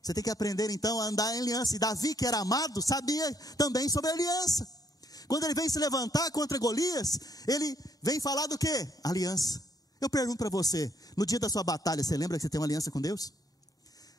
Você tem que aprender então a andar em aliança. E Davi, que era amado, sabia também sobre aliança. Quando ele vem se levantar contra Golias, ele vem falar do que? Aliança. Eu pergunto para você, no dia da sua batalha, você lembra que você tem uma aliança com Deus?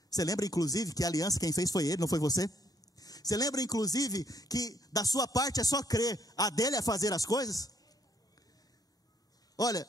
Você lembra, inclusive, que a aliança quem fez foi ele, não foi você? Você lembra, inclusive, que da sua parte é só crer, a dele é fazer as coisas? Olha,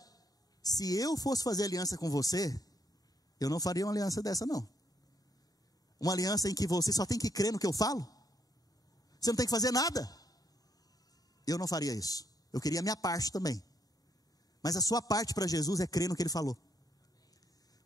se eu fosse fazer aliança com você, eu não faria uma aliança dessa, não. Uma aliança em que você só tem que crer no que eu falo. Você não tem que fazer nada. Eu não faria isso. Eu queria a minha parte também. Mas a sua parte para Jesus é crer no que ele falou.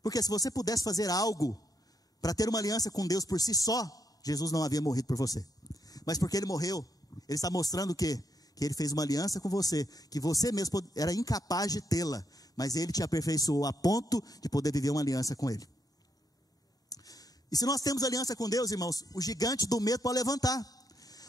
Porque se você pudesse fazer algo para ter uma aliança com Deus por si só, Jesus não havia morrido por você. Mas porque ele morreu, ele está mostrando o quê? que ele fez uma aliança com você, que você mesmo era incapaz de tê-la, mas ele te aperfeiçoou a ponto de poder viver uma aliança com ele. E se nós temos aliança com Deus, irmãos, o gigante do medo pode levantar,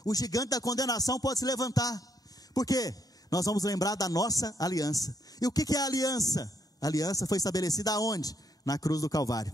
o gigante da condenação pode se levantar, por quê? Nós vamos lembrar da nossa aliança. E o que é a aliança? A aliança foi estabelecida aonde? Na cruz do Calvário.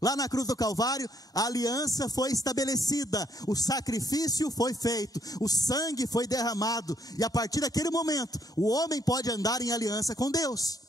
Lá na cruz do Calvário, a aliança foi estabelecida, o sacrifício foi feito, o sangue foi derramado, e a partir daquele momento, o homem pode andar em aliança com Deus.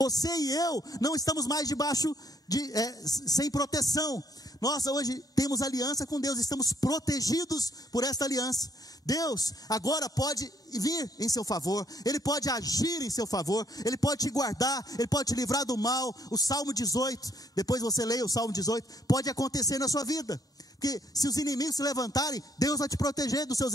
Você e eu não estamos mais debaixo de é, sem proteção. Nós hoje temos aliança com Deus, estamos protegidos por esta aliança. Deus agora pode vir em seu favor, Ele pode agir em seu favor, Ele pode te guardar, Ele pode te livrar do mal. O Salmo 18, depois você leia o Salmo 18, pode acontecer na sua vida, porque se os inimigos se levantarem, Deus vai te proteger dos seus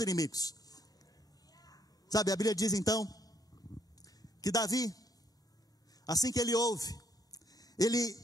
inimigos. Sabe, a Bíblia diz então que Davi, assim que ele ouve, ele,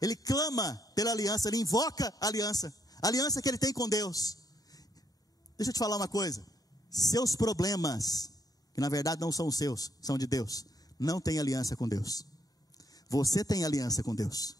ele clama pela aliança, ele invoca a aliança, a aliança que ele tem com Deus. Deixa eu te falar uma coisa. Seus problemas, que na verdade não são seus, são de Deus, não tem aliança com Deus. Você tem aliança com Deus.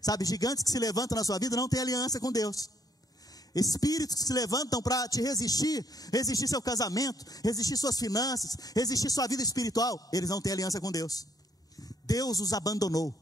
Sabe, gigantes que se levantam na sua vida não têm aliança com Deus. Espíritos que se levantam para te resistir, resistir seu casamento, resistir suas finanças, resistir sua vida espiritual, eles não têm aliança com Deus. Deus os abandonou.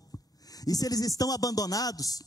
E se eles estão abandonados,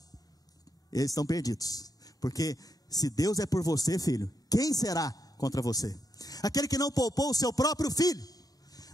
eles estão perdidos. Porque se Deus é por você, filho, quem será contra você? Aquele que não poupou o seu próprio filho,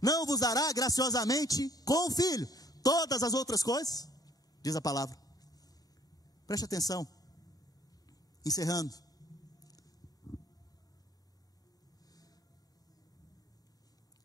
não vos dará graciosamente com o filho todas as outras coisas? Diz a palavra. Preste atenção. Encerrando.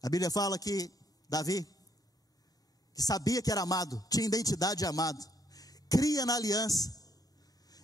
A Bíblia fala que Davi, sabia que era amado, tinha identidade de amado, cria na aliança,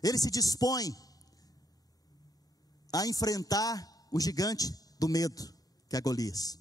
ele se dispõe a enfrentar o gigante do medo, que é Golias.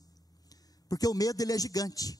Porque o medo ele é gigante.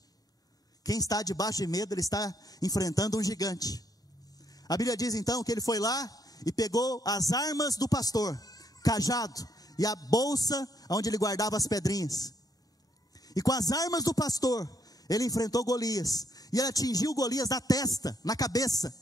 Quem está debaixo de medo, ele está enfrentando um gigante. A Bíblia diz então que ele foi lá e pegou as armas do pastor, cajado e a bolsa onde ele guardava as pedrinhas. E com as armas do pastor, ele enfrentou Golias. E ele atingiu Golias na testa, na cabeça.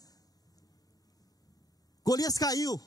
Golias caiu.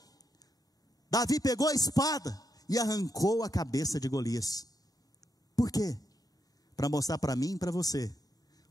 Davi pegou a espada e arrancou a cabeça de Golias. Por quê? Para mostrar para mim e para você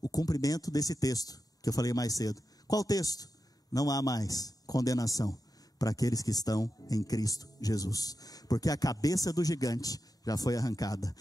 o cumprimento desse texto que eu falei mais cedo. Qual texto? Não há mais condenação para aqueles que estão em Cristo Jesus, porque a cabeça do gigante já foi arrancada.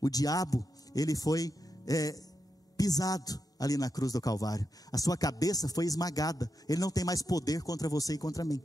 O diabo ele foi é, pisado ali na cruz do Calvário. A sua cabeça foi esmagada. Ele não tem mais poder contra você e contra mim.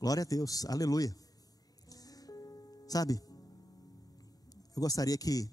Glória a Deus, aleluia. Sabe, eu gostaria que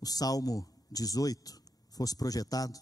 o Salmo 18 fosse projetado.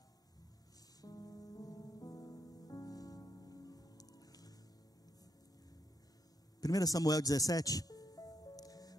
Primeiro Samuel 17,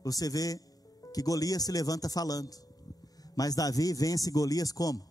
você vê que Golias se levanta falando. Mas Davi vence Golias como?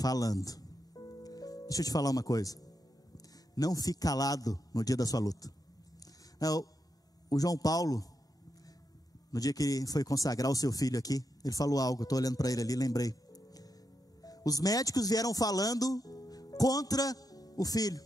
Falando. Deixa eu te falar uma coisa. Não fique calado no dia da sua luta. Não, o João Paulo, no dia que ele foi consagrar o seu filho aqui, ele falou algo, estou olhando para ele ali, lembrei. Os médicos vieram falando contra o filho,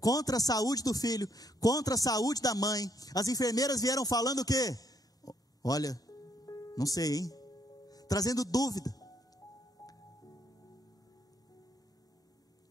contra a saúde do filho, contra a saúde da mãe. As enfermeiras vieram falando o quê? Olha, não sei, hein? Trazendo dúvida.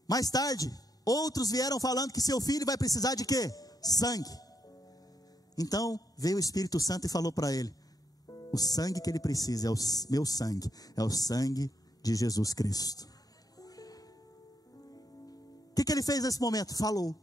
Mais tarde, outros vieram falando que seu filho vai precisar de quê? Sangue. Então veio o Espírito Santo e falou para ele: o sangue que ele precisa é o meu sangue, é o sangue de Jesus Cristo. O que, que ele fez nesse momento? Falou.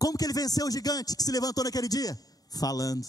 Como que ele venceu o gigante que se levantou naquele dia? Falando.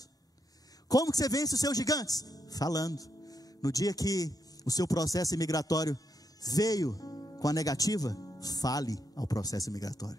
Como que você vence os seus gigantes? falando. No dia que o seu processo imigratório veio com a negativa, fale ao processo imigratório.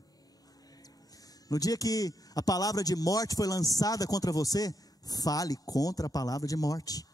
No dia que a palavra de morte foi lançada contra você, fale contra a palavra de morte.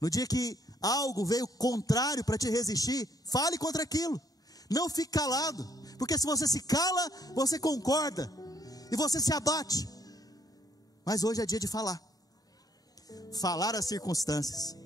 No dia que algo veio contrário para te resistir, fale contra aquilo. Não fique calado, porque se você se cala, você concorda e você se abate. Mas hoje é dia de falar falar as circunstâncias,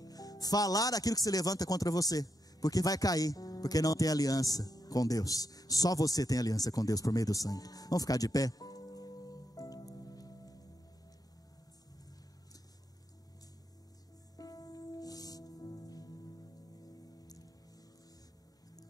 falar aquilo que se levanta contra você, porque vai cair, porque não tem aliança com Deus. Só você tem aliança com Deus por meio do sangue. Vamos ficar de pé?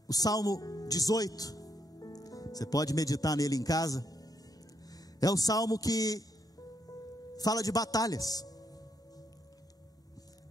O Salmo 18, você pode meditar nele em casa. É um salmo que fala de batalhas.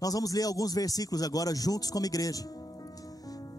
Nós vamos ler alguns versículos agora juntos como igreja.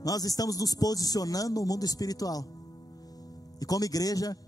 Nós estamos nos posicionando no mundo espiritual. E como igreja,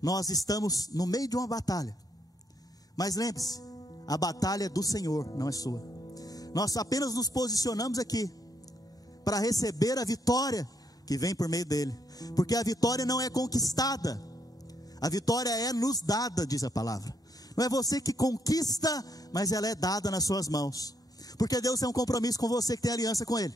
nós estamos no meio de uma batalha. Mas lembre-se, a batalha é do Senhor, não é sua. Nós apenas nos posicionamos aqui para receber a vitória que vem por meio dele. Porque a vitória não é conquistada, a vitória é nos dada, diz a palavra. Não é você que conquista, mas ela é dada nas suas mãos. Porque Deus tem um compromisso com você que tem aliança com Ele.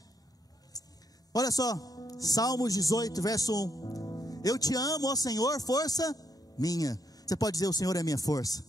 Olha só, Salmos 18, verso 1. Eu te amo, ó Senhor, força minha. Você pode dizer, o Senhor é minha força.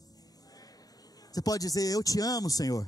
Você pode dizer, eu te amo, Senhor.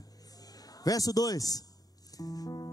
Verso 2.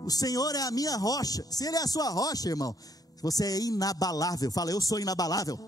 O Senhor é a minha rocha. Se Ele é a sua rocha, irmão, você é inabalável. Fala, eu sou inabalável.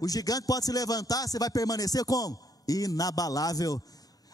O gigante pode se levantar, você vai permanecer como? Inabalável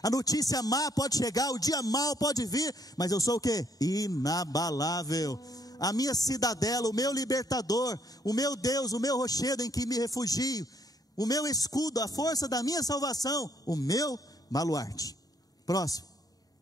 a notícia má pode chegar, o dia mal pode vir, mas eu sou o que? Inabalável. A minha cidadela, o meu libertador, o meu Deus, o meu rochedo em que me refugio, o meu escudo, a força da minha salvação, o meu baluarte. Próximo.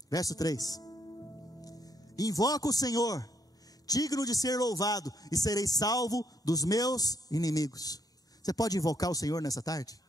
Verso 3: Invoca o Senhor, digno de ser louvado, e serei salvo dos meus inimigos. Você pode invocar o Senhor nessa tarde?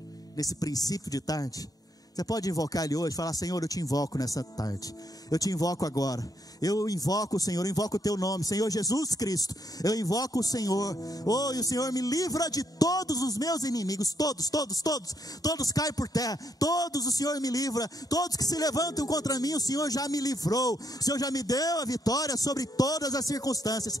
Nesse princípio de tarde? Você pode invocar Ele hoje, falar: Senhor, eu te invoco nessa tarde. Eu te invoco agora. Eu invoco o Senhor, eu invoco o Teu nome, Senhor Jesus Cristo. Eu invoco o Senhor. Oh, e o Senhor me livra de todos os meus inimigos. Todos, todos, todos. Todos caem por terra. Todos o Senhor me livra. Todos que se levantam contra mim, o Senhor já me livrou. O Senhor já me deu a vitória sobre todas as circunstâncias.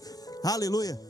Aleluia.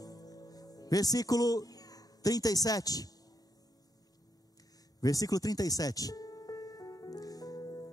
Versículo 37. Versículo 37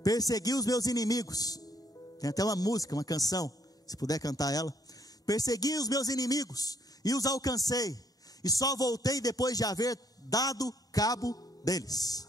persegui os meus inimigos. Tem até uma música, uma canção, se puder cantar ela. Persegui os meus inimigos e os alcancei, e só voltei depois de haver dado cabo deles.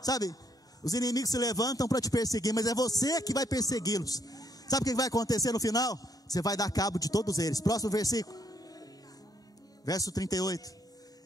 Sabe, os inimigos se levantam para te perseguir, mas é você que vai persegui-los. Sabe o que vai acontecer no final? Você vai dar cabo de todos eles. Próximo versículo, verso 38.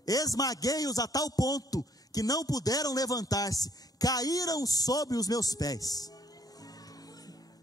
Esmaguei-os a tal ponto que não puderam levantar-se, caíram sobre os meus pés.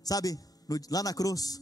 Sabe, lá na cruz,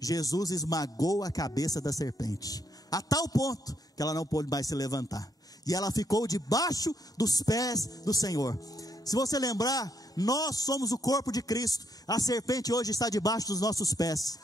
Jesus esmagou a cabeça da serpente, a tal ponto que ela não pôde mais se levantar, e ela ficou debaixo dos pés do Senhor. Se você lembrar, nós somos o corpo de Cristo, a serpente hoje está debaixo dos nossos pés.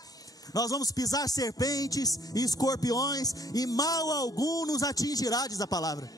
Nós vamos pisar serpentes e escorpiões, e mal algum nos atingirá, diz a palavra.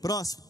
Próximo.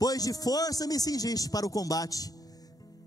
Pois de força me cingiste para o combate,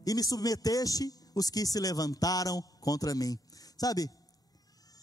e me submeteste os que se levantaram contra mim. Sabe,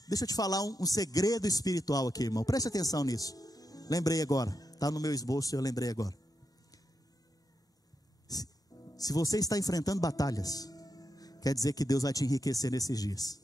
deixa eu te falar um, um segredo espiritual aqui, irmão. Preste atenção nisso. Lembrei agora, está no meu esboço, eu lembrei agora. Se, se você está enfrentando batalhas, quer dizer que Deus vai te enriquecer nesses dias.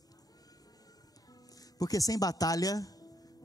Porque sem batalha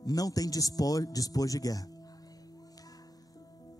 não tem dispor, dispor de guerra.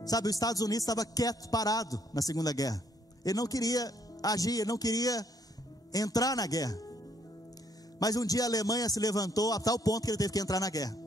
Sabe, os Estados Unidos estava quieto, parado na Segunda Guerra. Ele não queria agir, ele não queria entrar na guerra. Mas um dia a Alemanha se levantou a tal ponto que ele teve que entrar na guerra.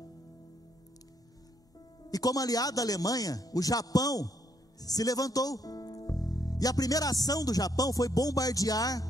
E como aliado da Alemanha, o Japão se levantou. E a primeira ação do Japão foi bombardear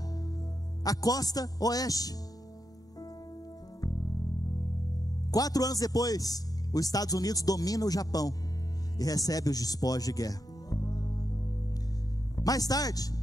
a costa oeste. Quatro anos depois, os Estados Unidos dominam o Japão e recebe os despojos de guerra. Mais tarde,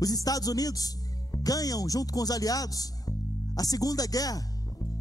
os Estados Unidos ganham, junto com os aliados, a Segunda Guerra.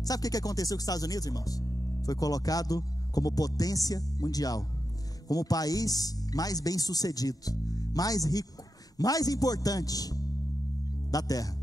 Sabe o que aconteceu com os Estados Unidos, irmãos? Foi colocado como potência mundial, como o país mais bem sucedido, mais rico, mais importante da terra.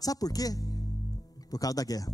Sabe por quê? Por causa da guerra.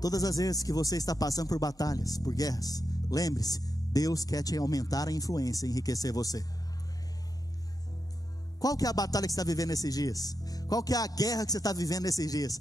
Todas as vezes que você está passando por batalhas, por guerras, Lembre-se, Deus quer te aumentar a influência, enriquecer você. Qual que é a batalha que você está vivendo nesses dias? Qual que é a guerra que você está vivendo nesses dias?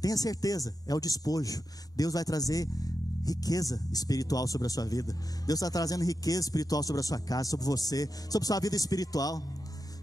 Tenha certeza, é o despojo. Deus vai trazer riqueza espiritual sobre a sua vida. Deus está trazendo riqueza espiritual sobre a sua casa, sobre você, sobre sua vida espiritual.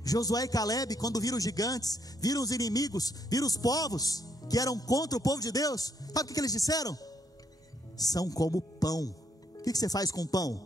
Josué e Caleb, quando viram os gigantes, viram os inimigos, viram os povos que eram contra o povo de Deus, sabe o que eles disseram? São como pão que, que você faz com pão?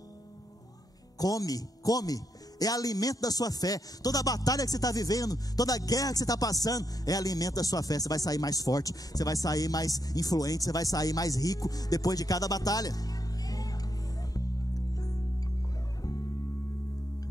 Come, come. É alimento da sua fé. Toda batalha que você está vivendo, toda guerra que você está passando, é alimento da sua fé. Você vai sair mais forte, você vai sair mais influente, você vai sair mais rico depois de cada batalha.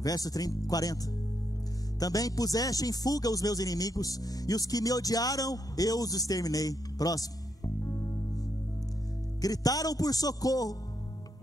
Verso 30, 40. Também puseste em fuga os meus inimigos, e os que me odiaram, eu os exterminei. Próximo. Gritaram por socorro,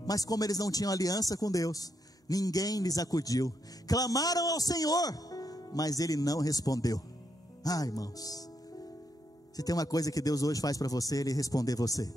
mas como eles não tinham aliança com Deus, ninguém lhes acudiu. Clamaram ao Senhor, mas ele não respondeu. Ah, irmãos, se tem uma coisa que Deus hoje faz para você, ele responder você.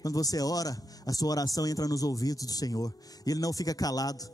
Quando você ora, a sua oração entra nos ouvidos do Senhor. Ele não fica calado.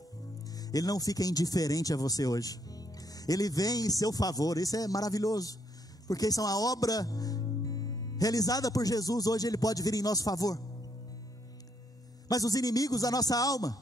Ele não fica indiferente a você hoje. Ele vem em seu favor. Isso é maravilhoso. Porque isso é uma obra realizada por Jesus. Hoje ele pode vir em nosso favor. Mas os inimigos da nossa alma,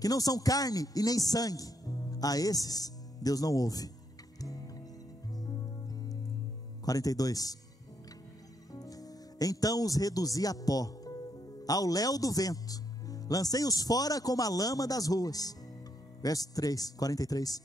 que não são carne e nem sangue, a esses Deus não ouve. 42. Então os reduzi a pó, ao léu do vento, lancei-os fora como a lama das ruas. verso 3, 43.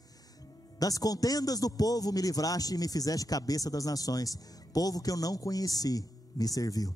Das contendas do povo me livraste e me fizeste cabeça das nações. Povo que eu não conheci me serviu.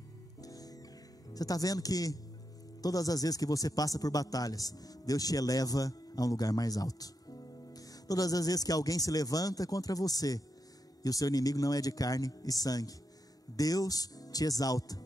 Você está vendo que todas as vezes que você passa por batalhas, Deus te eleva a um lugar mais alto. Todas as vezes que alguém se levanta contra você e o seu inimigo não é de carne e sangue, Deus te exalta.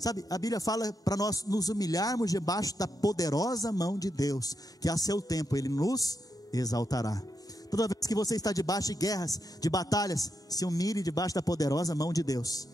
Sabe, a Bíblia fala para nós nos humilharmos debaixo da poderosa mão de Deus, que a seu tempo Ele nos exaltará. Toda vez que você está debaixo de guerras, de batalhas, se humilhe debaixo da poderosa mão de Deus,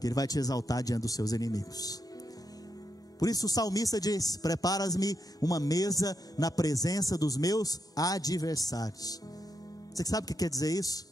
que Ele vai te exaltar diante dos seus inimigos. Por isso o salmista diz: Preparas-me uma mesa na presença dos meus adversários. Você sabe o que quer dizer isso?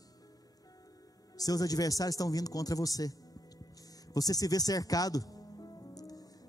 Seus adversários estão vindo contra você. Você se vê cercado.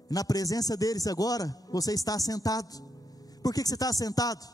Na presença deles agora, você está assentado. Por que, que você está assentado?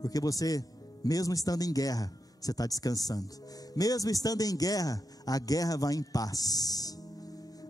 Porque você, mesmo estando em guerra, você está descansando. Mesmo estando em guerra, a guerra vai em paz.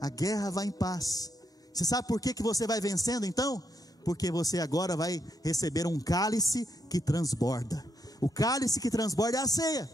A guerra vai em paz. Você sabe por que, que você vai vencendo então? Porque você agora vai receber um cálice que transborda. O cálice que transborda é a ceia.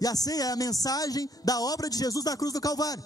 E a ceia é a mensagem da obra de Jesus na cruz do Calvário.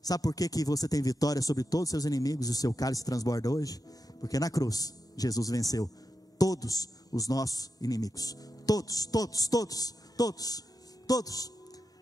Sabe por que, que você tem vitória sobre todos os seus inimigos e o seu cálice transborda hoje? Porque na cruz, Jesus venceu todos os nossos inimigos. Todos, todos, todos, todos, todos.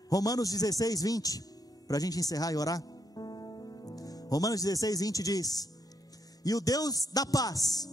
Romanos 16, 20. Para a gente encerrar e orar. Romanos 16, 20 diz: E o Deus da paz,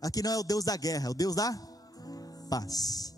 aqui não é o Deus da guerra, é o Deus da paz.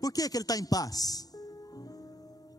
Por que, que ele está em paz?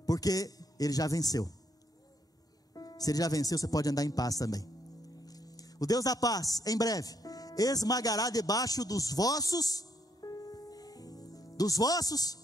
Porque ele já venceu. Se ele já venceu, você pode andar em paz também. O Deus da paz, em breve, esmagará debaixo dos vossos, dos vossos,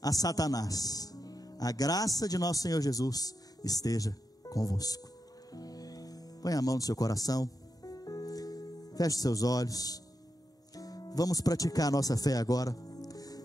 a Satanás. A graça de nosso Senhor Jesus esteja convosco. Põe a mão no seu coração, feche seus olhos. Vamos praticar a nossa fé agora.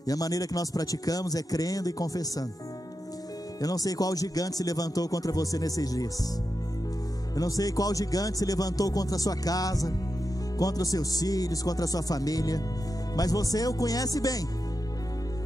E a maneira que nós praticamos é crendo e confessando. Eu não sei qual gigante se levantou contra você nesses dias. Eu não sei qual gigante se levantou contra a sua casa, contra os seus filhos, contra a sua família. Mas você o conhece bem.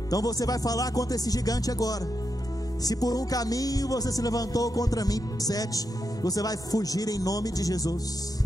Então você vai falar contra esse gigante agora. Se por um caminho você se levantou contra mim, sete, você vai fugir em nome de Jesus.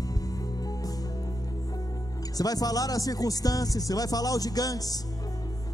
Você vai falar as circunstâncias, você vai falar os gigantes.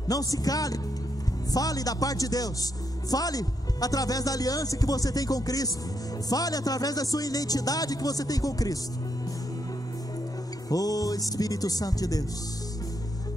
Não se cale. Fale da parte de Deus. Fale através da aliança que você tem com Cristo. Fale através da sua identidade que você tem com Cristo. Oh Espírito Santo de Deus.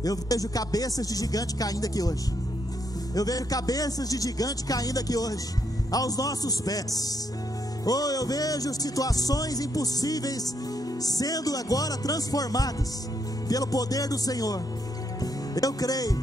Eu vejo cabeças de gigante caindo aqui hoje. Eu vejo cabeças de gigante caindo aqui hoje, aos nossos pés. Oh, eu vejo situações impossíveis sendo agora transformadas pelo poder do Senhor. Eu creio,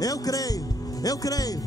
eu creio, eu creio.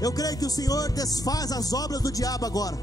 Eu creio que o Senhor desfaz as obras do diabo agora.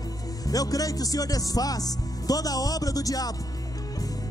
Eu creio que o Senhor desfaz toda a obra do diabo.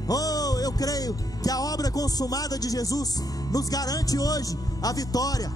Oh, eu creio que a obra consumada de Jesus nos garante hoje a vitória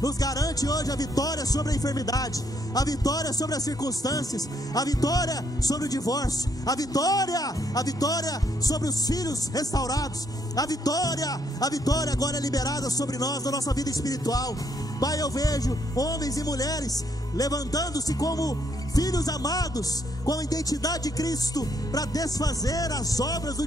nos garante hoje a vitória sobre a enfermidade, a vitória sobre as circunstâncias, a vitória sobre o divórcio, a vitória, a vitória sobre os filhos restaurados, a vitória, a vitória agora é liberada sobre nós na nossa vida espiritual. Pai, eu vejo homens e mulheres levantando-se como filhos amados, com a identidade de Cristo, para desfazer as obras do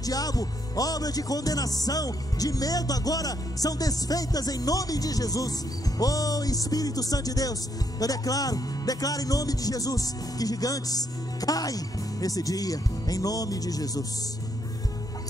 diabo, obras de condenação, de medo, agora são desfeitas em nome de Jesus. Oh Espírito Santo de Deus, eu declaro, declaro em nome de Jesus que gigantes caem nesse dia, em nome de Jesus.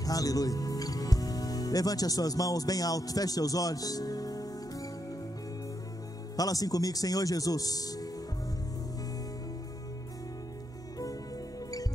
Aleluia. Levante as suas mãos bem alto, feche seus olhos. Fala assim comigo, Senhor Jesus.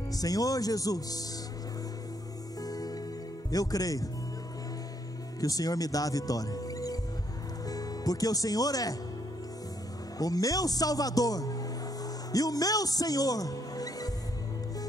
Senhor Jesus, eu creio que o Senhor me dá a vitória, porque o Senhor é o meu Salvador e o meu Senhor.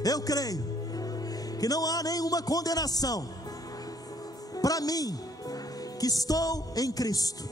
Eu creio que não há nenhuma condenação para mim que estou em Cristo.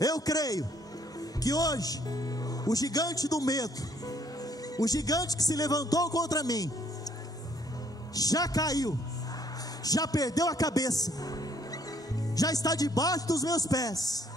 Eu creio que hoje o gigante do medo, o gigante que se levantou contra mim já caiu, já perdeu a cabeça. já está debaixo dos meus pés.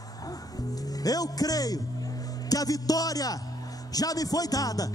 Eu creio que a vitória já me foi dada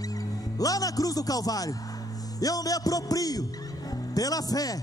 lá na cruz do Calvário. Eu me aproprio pela fé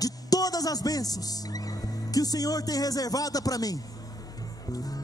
de todas as bênçãos que o Senhor tem reservada para mim.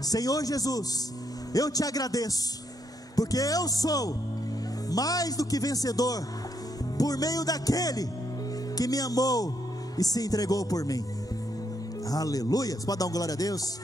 Senhor Jesus, eu te agradeço, porque eu sou mais do que vencedor por meio daquele que me amou e se entregou por mim. Aleluia. Você pode dar um glória a Deus?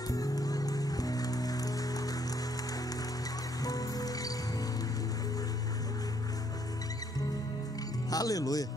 Aleluia.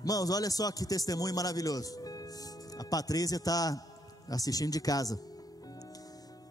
Irmãos, olha só que testemunho maravilhoso. A Patrícia está assistindo de casa.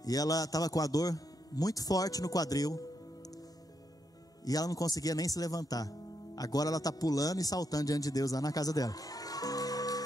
E ela estava com a dor muito forte no quadril. E ela não conseguia nem se levantar. Agora ela está pulando e saltando diante de Deus lá na casa dela.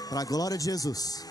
Para a glória de Jesus.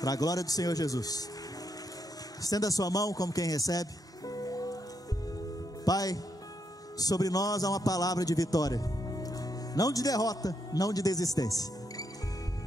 Para a glória do Senhor Jesus. Estenda a sua mão como quem recebe. Pai, sobre nós há uma palavra de vitória não de derrota, não de desistência,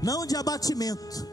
não de abatimento,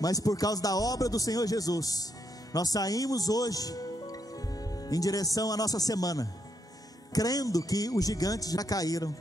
mas por causa da obra do Senhor Jesus, nós saímos hoje em direção à nossa semana, crendo que os gigantes já caíram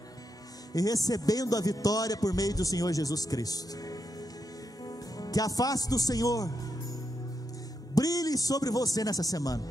e recebendo a vitória por meio do Senhor Jesus Cristo. Que a face do Senhor brilhe sobre você nessa semana.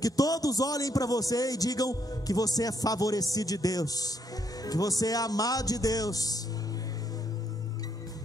Que todos olhem para você e digam que você é favorecido de Deus, que você é amado de Deus.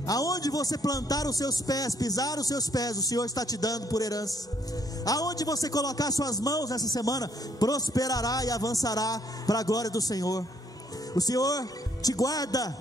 Aonde você plantar os seus pés, pisar os seus pés, o Senhor está te dando por herança. Aonde você colocar suas mãos nessa semana, prosperará e avançará para a glória do Senhor. O Senhor te guarda,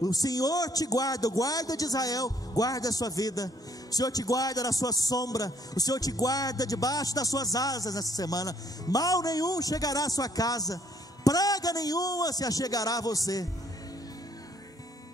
o Senhor te guarda, o guarda de Israel, guarda a sua vida. O Senhor te guarda na sua sombra, o Senhor te guarda debaixo das suas asas nessa semana. Mal nenhum chegará à sua casa, praga nenhuma se achegará a você.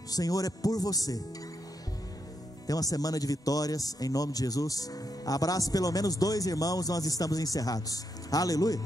O Senhor é por você. Tem uma semana de vitórias em nome de Jesus. Abraço pelo menos dois irmãos, nós estamos encerrados. Aleluia.